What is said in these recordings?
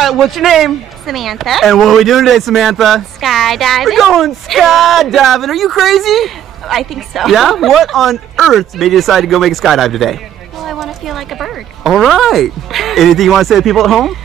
right, what's your name? Samantha. And what are we doing today, Samantha? Skydiving. We're going skydiving. Are you crazy? I think so. Yeah? What on earth made you decide to go make a skydive today? Well, I want to feel like a bird. All right. Anything you want to say to people at home?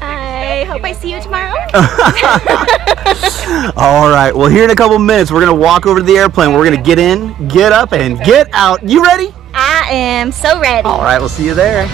I hope I see you tomorrow. All right. Well, here in a couple minutes, we're going to walk over to the airplane. We're going to get in, get up, and get out. You ready? I am so ready. All right. We'll see you there.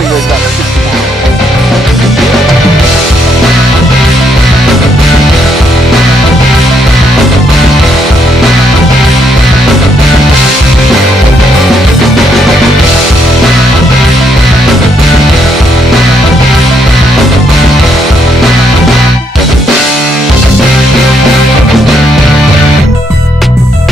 All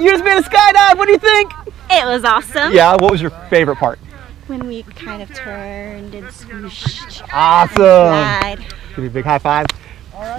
You just made a skydive. What do you think? It was awesome. Yeah. What was your favorite part? When we kind of turned and swooshed. Awesome. Glide. Give me a big high five.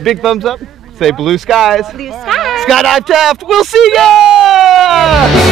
Big thumbs up. Say blue skies. Blue skies. Skydive Taft. We'll see ya.